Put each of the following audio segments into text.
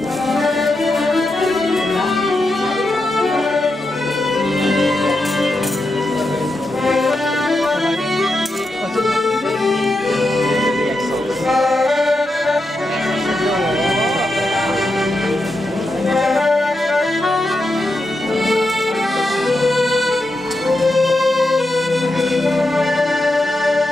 Well,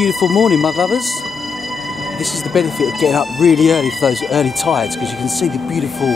beautiful morning, mud lovers. This is the benefit of getting up really early for those early tides because you can see the beautiful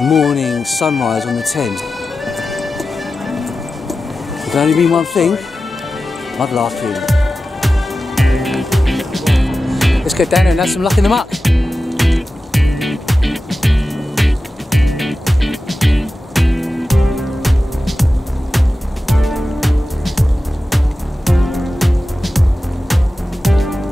morning sunrise on the Thames. It only mean one thing mudlarking. Let's go down there and have some luck in the muck.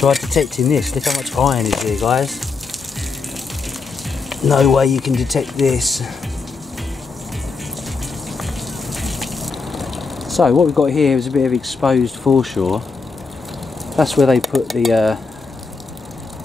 Try detecting this. Look how much iron is here, guys. No way you can detect this. So what we've got here is a bit of exposed foreshore. That's where they put the uh,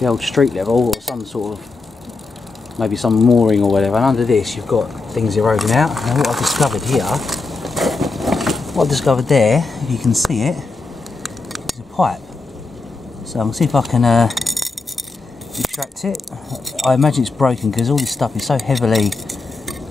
the old street level or some sort of maybe some mooring or whatever. And under this you've got things eroding out. Now what I've discovered here, what I've discovered there, if you can see it, is a pipe. So I'll see if I can uh, extract it. I imagine it's broken because all this stuff is so heavily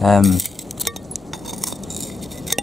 um,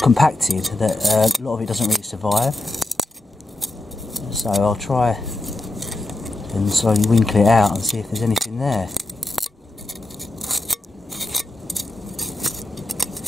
compacted that uh, a lot of it doesn't really survive. So I'll try and slowly winkle it out and see if there's anything there.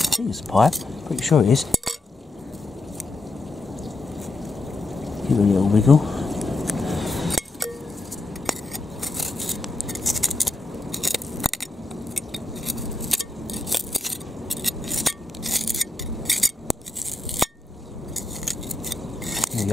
I think it's a pipe, pretty sure it is. Give it a little wiggle.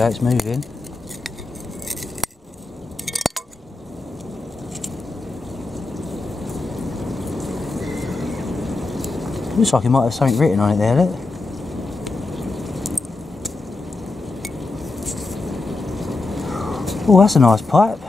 It's moving. Looks like it might have something written on it there, look. Oh, that's a nice pipe.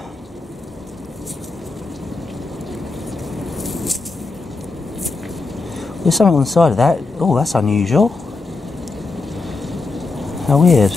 There's something on the side of that. Oh, that's unusual. How weird.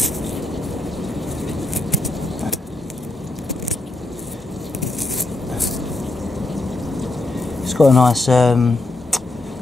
Got a nice um,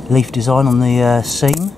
leaf design on the uh, seam.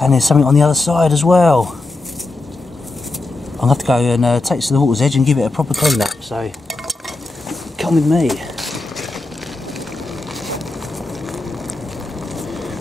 And there's something on the other side as well. I'll have to go and uh, take it to the water's edge and give it a proper clean up, so come with me.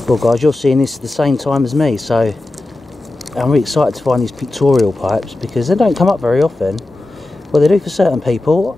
Well guys, you're seeing this at the same time as me, so I'm really excited to find these pictorial pipes because they don't come up very often. Well, they do for certain people.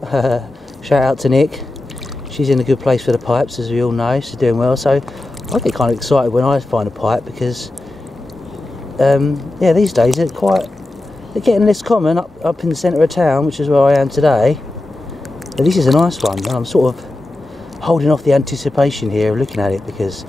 Shout out to Nick. She's in a good place for the pipes, as we all know. She's doing well. So I get kind of excited when I find a pipe because, um, yeah, these days they're quite they're getting less common up up in the centre of town, which is where I am today. But this is a nice one, and I'm sort of holding off the anticipation here of looking at it because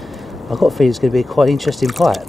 I've got a feeling it's going to be a quite interesting pipe.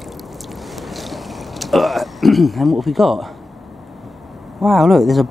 and what have we got? Wow, look, there's a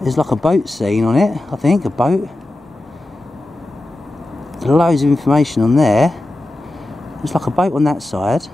there's like a boat scene on it, I think, a boat. Loads of information on there. There's like a boat on that side.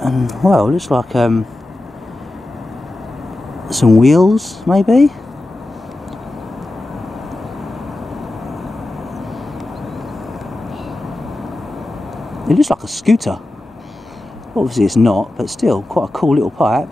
And well, looks like um some wheels maybe. It looks like a scooter. Obviously it's not, but still quite a cool little pipe.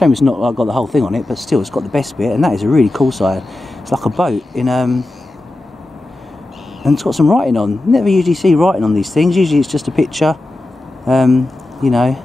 Shame it's not like got the whole thing on it, but still it's got the best bit, and that is a really cool side. It's like a boat in um, and it's got some writing on. Never usually see writing on these things. Usually it's just a picture, um, you know,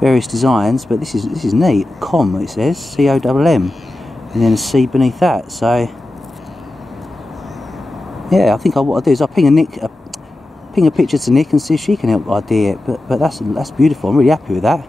various designs. But this is this is neat. Com it says C O M M, and then a C beneath that. So yeah, I think I, what I'll do is I'll ping a Nick, a, ping a picture to Nick and see if she can help ID it. But but that's that's beautiful. I'm really happy with that.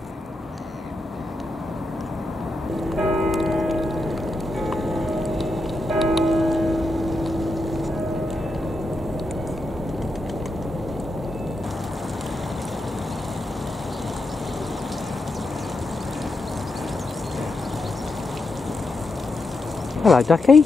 Hello, ducky.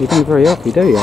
You don't very healthy, do you?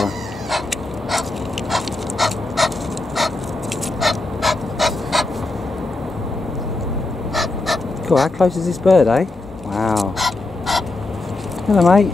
Cool, how close is this bird, eh? Wow. Hello, mate.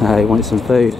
Oh, he wants some food.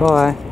Bye.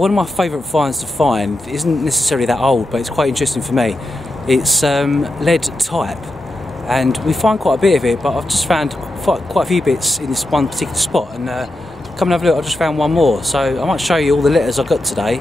One of my favourite finds to find isn't necessarily that old, but it's quite interesting for me. It's um, lead type, and we find quite a bit of it, but I've just found quite, a few bits in this one particular spot. And uh, come and have a look, I just found one more. So I might show you all the letters I got today.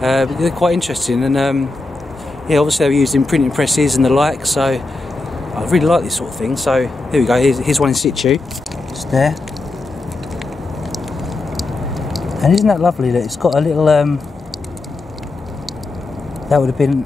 Uh, they're quite interesting, and um, yeah, obviously they were used in printing presses and the like. So I really like this sort of thing. So here we go. Here's, here's one in situ, just there. And isn't that lovely that it's got a little, um, that would have been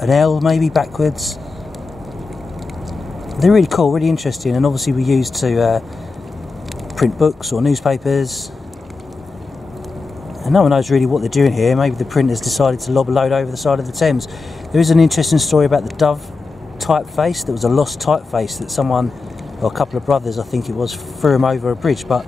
an L maybe backwards. They're really cool, really interesting, and obviously we used to uh, print books or newspapers. And no one knows really what they're doing here. Maybe the printers decided to lob a load over the side of the Thames. There is an interesting story about the Dove typeface. There was a lost typeface that someone, or a couple of brothers, I think it was, threw him over a bridge. But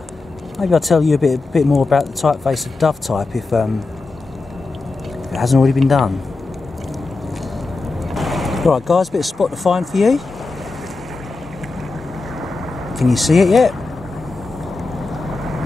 maybe I'll tell you a bit, a bit more about the typeface of Dove type if, um, if it hasn't already been done. Alright guys, a bit of spot to find for you. Can you see it yet?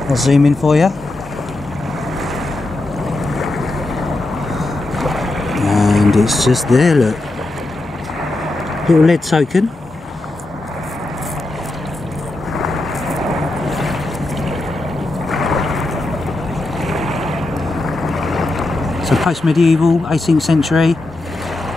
I'll zoom in for you. And it's just there, look. Little lead token. So post-medieval, 18th century,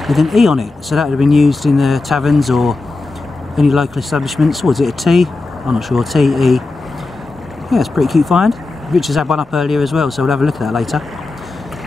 with an E on it. So that would have been used in the taverns or any local establishments. Was it a T? I'm not sure. T, E. Yeah, it's a pretty cute find. Richard's had one up earlier as well, so we'll have a look at that later.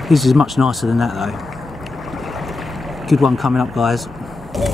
This is much nicer than that though. Good one coming up, guys.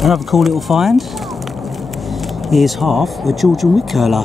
Another cool little find. Here's half a Georgian wig curler.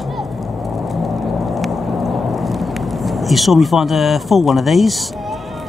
You saw me find a full one of these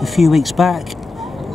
a few weeks back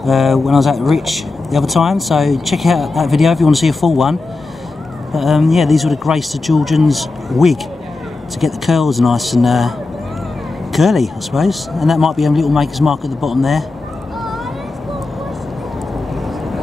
uh, when I was at Rich the other time. So check out that video if you want to see a full one. But um, yeah, these would have graced the Georgian's wig to get the curls nice and uh, curly, I suppose. And that might be a little maker's mark at the bottom there.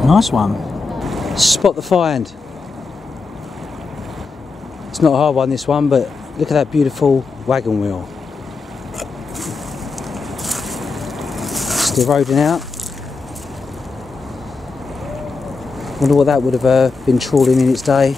Nice one. Spot the find. It's not a hard one, this one, but look at that beautiful wagon wheel. Still eroding out. Wonder what that would have uh, been trawling in its day.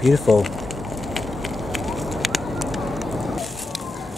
Beautiful.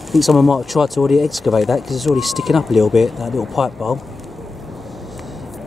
I think someone might have tried to already excavate that because it's already sticking up a little bit, that little pipe bowl.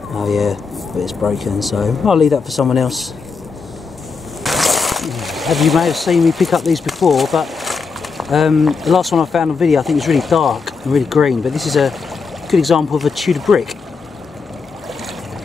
Oh yeah, but it's broken, so I'll leave that for someone else. Have you may have seen me pick up these before, but um, the last one I found on video I think was really dark and really green, but this is a good example of a Tudor brick.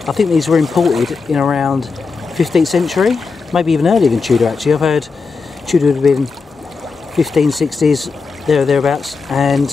I think these were imported in around 15th century, maybe even earlier than Tudor actually. I've heard Tudor would have been 1560s, there or thereabouts, and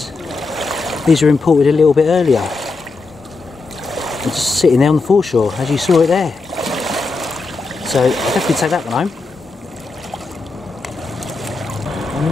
these were imported a little bit earlier. And just sitting there on the foreshore, as you saw it there. So I'll definitely take that one home. I've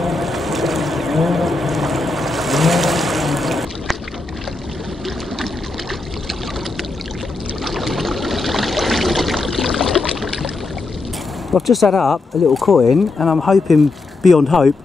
just had up a little coin and I'm hoping, beyond hope,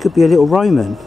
could be a little Roman.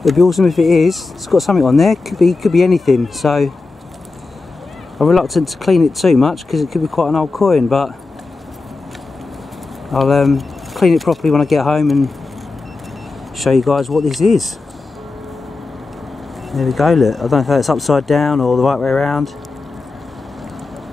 It'd be awesome if it is. It's got something on there. Could be, could be anything. So I'm reluctant to clean it too much because it could be quite an old coin. But I'll um, clean it properly when I get home and show you guys what this is. There we go. Look, I don't know if that's upside down or the right way around.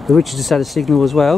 The Richard just had a signal as well.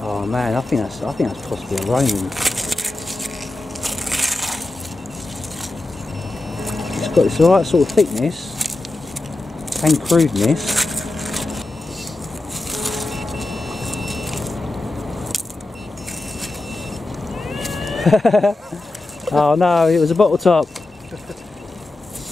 Oh man, I think that's I think that's possibly a Roman. It's got this right sort of thickness and crudeness. oh no, it was a bottle top.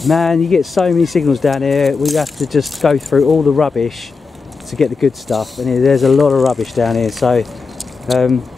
Man, you get so many signals down here. We have to just go through all the rubbish to get the good stuff. And there's a lot of rubbish down here. So, um,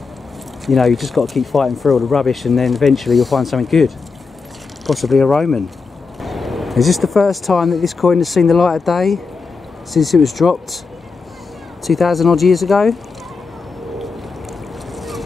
you know, you just got to keep fighting through all the rubbish and then eventually you'll find something good. Possibly a Roman. Is this the first time that this coin has seen the light of day since it was dropped 2,000 odd years ago?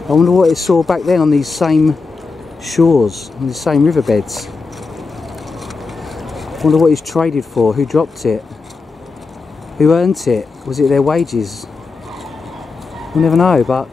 I wonder what it saw back then on these same shores, on these same riverbeds. I wonder what he's traded for, who dropped it, who earned it, was it their wages? We'll never know, but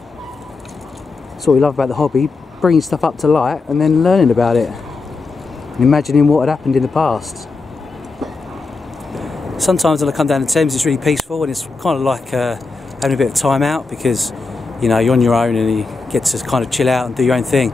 that's what we love about the hobby, bringing stuff up to light and then learning about it and imagining what had happened in the past. Sometimes when I come down the Thames it's really peaceful and it's kind of like uh, having a bit of time out because you know you're on your own and you get to kind of chill out and do your own thing.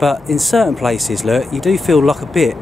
But in certain places, look, you do feel like a bit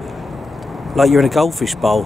like you're in a goldfish bowl.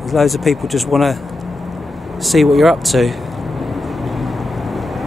There's loads of people just want to see what you're up to,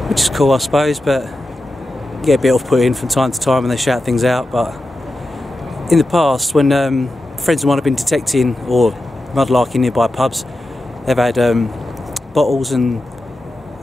which is cool, I suppose. But get a bit off putting from time to time when they shout things out. But in the past, when um, friends of mine have been detecting or mudlarking nearby pubs, they've had um, bottles and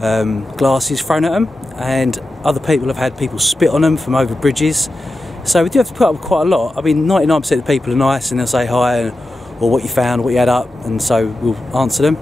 um, glasses thrown at them, and other people have had people spit on them from over bridges. So we do have to put up quite a lot. I mean, 99% of the people are nice and they'll say hi and, or what you found, what you had up, and so we'll answer them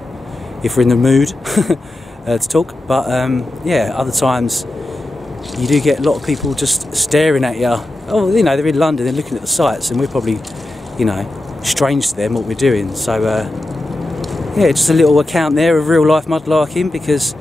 if we're in the mood uh, to talk. But um, yeah, other times you do get a lot of people just staring at you. Oh, you know, they're in London, they're looking at the sights, and we're probably, you know, strange to them what we're doing. So uh, yeah, just a little account there of real life mudlarking because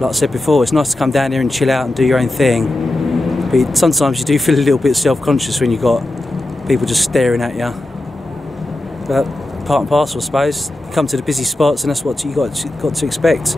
like I said before, it's nice to come down here and chill out and do your own thing. But sometimes you do feel a little bit self-conscious when you've got people just staring at you. But part and parcel, I suppose. You come to the busy spots and that's what you got to, got to expect.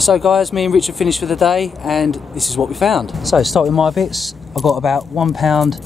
So guys, me and Richard finished for the day and this is what we found. So start with my bits. I got about one pound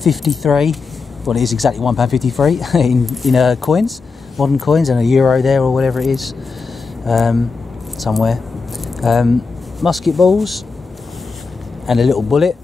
53 well it is exactly one pound 53 in, in uh, coins modern coins and a euro there or whatever it is um, somewhere. Um, musket balls and a little bullet.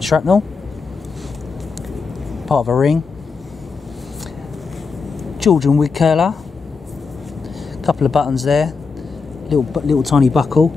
Shrapnel, part of a ring. Georgian wig curler, couple of buttons there, little little tiny buckle.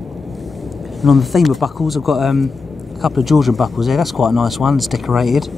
And on the theme of buckles, I've got um, a couple of Georgian buckles there. That's quite a nice one. It's decorated,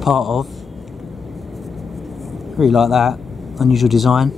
part of. Really like that. Unusual design.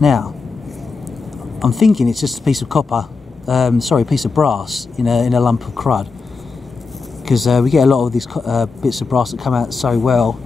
Now, I'm thinking it's just a piece of copper, um, sorry, a piece of brass in a, in a lump of crud. Because uh, we get a lot of these uh, bits of brass that come out so well.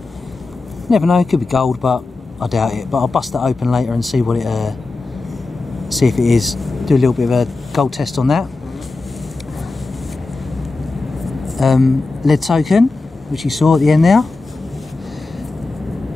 Never know, it could be gold, but I doubt it. But I'll bust that open later and see what it, uh, see if it is. Do a little bit of a gold test on that. Um, lead token, which you saw at the end there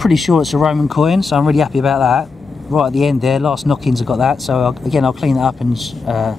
pretty sure it's a Roman coin, so I'm really happy about that. Right at the end there, last knockings have got that. So I'll, again, I'll clean it up and uh,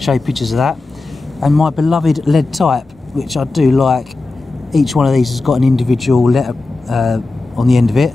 show you pictures of that. And my beloved lead type, which I do like. Each one of these has got an individual letter uh, on the end of it,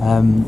um,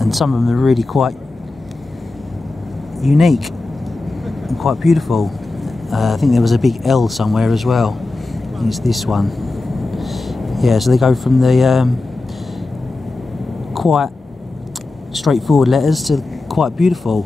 and some of them are really quite unique and quite beautiful. Uh, I think there was a big L somewhere as well. It's this one. Yeah, so they go from the um, quite straightforward letters to quite beautiful.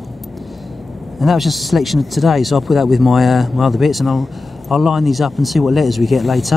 And that was just a selection of today, so I'll put that with my, uh, my other bits and I'll, I'll line these up and see what letters we get later.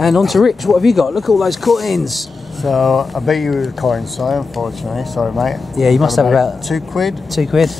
and on to Rich, what have you got? Look at all those coins. So I beat you with the coins, so unfortunately, sorry mate. Yeah, you must have about two quid. Two quid.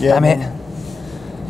Yeah, Damn it.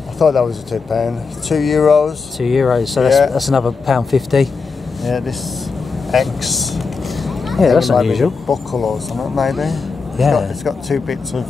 I thought that was a two pound. Two euros. Two euros, so that's, that's another pound fifty. Yeah, this X. Yeah, that's It might be unusual. Buckle or something, maybe. It's Yeah. got, it's got two bits of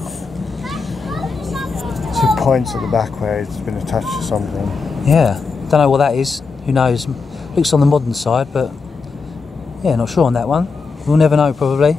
two points at the back where it's been attached to something. Yeah, don't know what that is. Who knows? Looks on the modern side, but yeah, not sure on that one. We'll never know probably.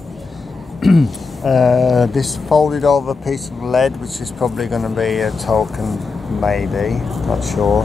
Uh, this folded over piece of lead, which is probably going to be a token, maybe. Not sure.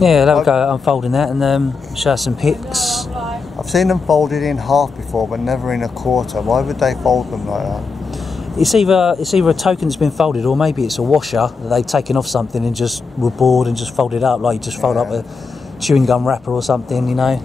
Yeah, they'll go unfolding that and um, show us some pics. I've seen them folded in half before, but never in a quarter. Why would they fold them like that? It's either it's either a token that's been folded or maybe it's a washer that they've taken off something and just were bored and just folded up like you just fold up a chewing gum wrapper or something, you know.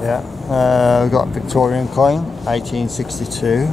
Yeah. Uh, we've got a Victorian coin, 1862.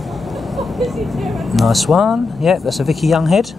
Nice one. Yeah, that's a Vicky Young head.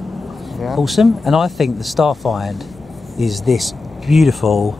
Yeah. Awesome. And I think the star find is this beautiful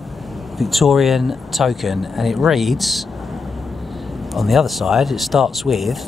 Victorian token, and it reads on the other side. It starts with.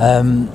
Um,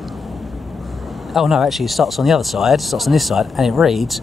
oh no, actually, it starts on the other side. It starts on this side, and it reads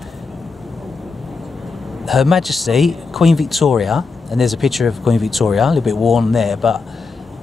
Her Majesty Queen Victoria, and there's a picture of Queen Victoria, a little bit worn there, but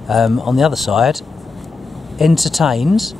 um, on the other side, entertains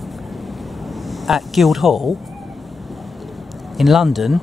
at Guildhall in London,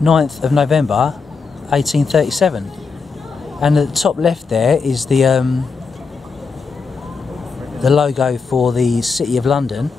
9th of November 1837. And at the top left there is the um, the logo for the City of London.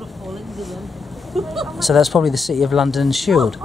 So that's probably the City of London shield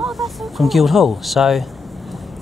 from Guildhall. So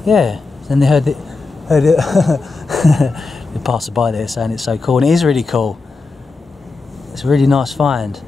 yeah, then they heard it, heard it. the passerby there saying it's so cool, and it is really cool. It's a really nice find.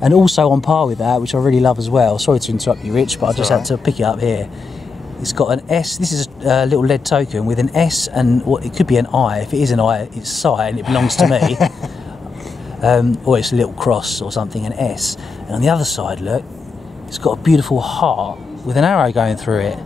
And also on par with that, which I really love as well. Sorry to interrupt you, Rich, but I just had to pick it up here. It's got an S. This is a little lead token with an S and what it could be an I. If it is an I, it's Si and it belongs to me. um, or it's a little cross or something, an S. And on the other side, look, it's got a beautiful heart with an arrow going through it.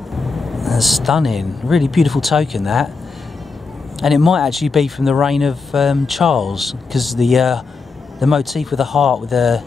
That's stunning. Really beautiful token that. And it might actually be from the reign of um, Charles because the uh, the motif with the heart with the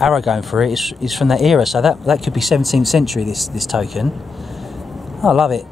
arrow going for it is, is from that era. So that that could be 17th century. This this token. I love it.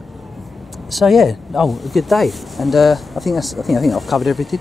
So yeah, oh, a good day, and uh, I think that's I think I think I've covered everything.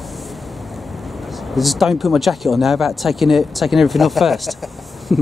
Just don't put my jacket on now about taking it taking everything off first.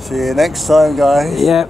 See you next time, guys. yeah.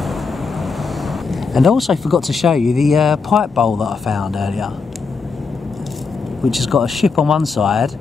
And I also forgot to show you the uh, pipe bowl that I found earlier, which has got a ship on one side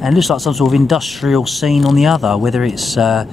and looks like some sort of industrial scene on the other, whether it's uh,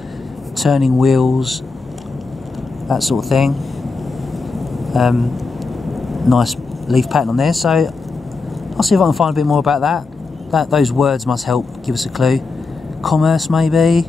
turning wheels, that sort of thing. Um, nice leaf pattern on there, so I'll see if I can find a bit more about that. That those words must help give us a clue. Commerce, maybe.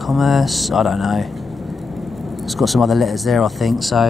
Commerce. I don't know. It's got some other letters there, I think. So,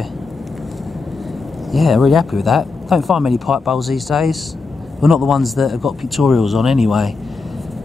yeah, really happy with that. Don't find many pipe bowls these days. Well, not the ones that have got pictorials on anyway.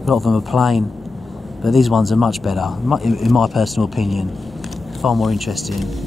A lot of them are plain, but these ones are much better, in in my personal opinion. Far more interesting.